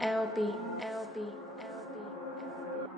LB, LB, LB.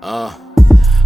Uh,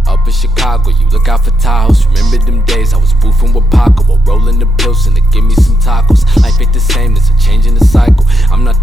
up in Chicago, you look out for Tahoes. Remember them days I was boofing with Paco while rolling the pills and they give me some tacos. Life ain't the same, it's a change in the cycle. I'm not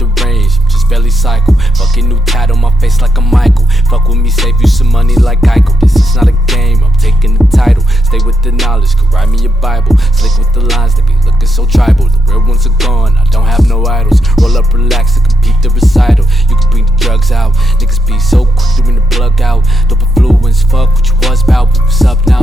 barely cycle. Fucking new on my face like a Michael. Fuck with me, save you some money like Geico. This is not a game, I'm taking the title. Stay with the knowledge, could write me a Bible. Slick with the lines, they be looking so tribal. The real ones are gone, I don't have no idols. Roll up, relax, and compete the recital. You can bring the drugs out, niggas be so quick to bring the plug out. Dope influence, fuck what you was about. We was up now,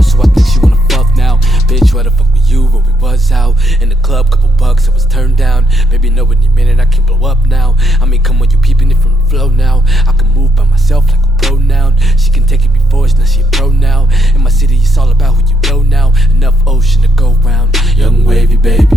In the club, couple bucks, I was turned down. Baby, know any minute I can blow up now. I mean, come on, you peeping it from the flow now. I can move by myself like a pronoun. She can take it before, it's now she a pro now. In my city, it's all about who you know now. Enough ocean to go round. Young wavy baby.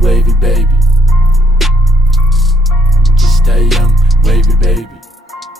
Wavy, baby. Just stay young, wavy, baby.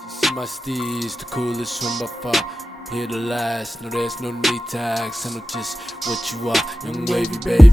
See my steez, the coolest one by far. Here to last, no, there's no need ask. I know just what you are, young wavy, baby.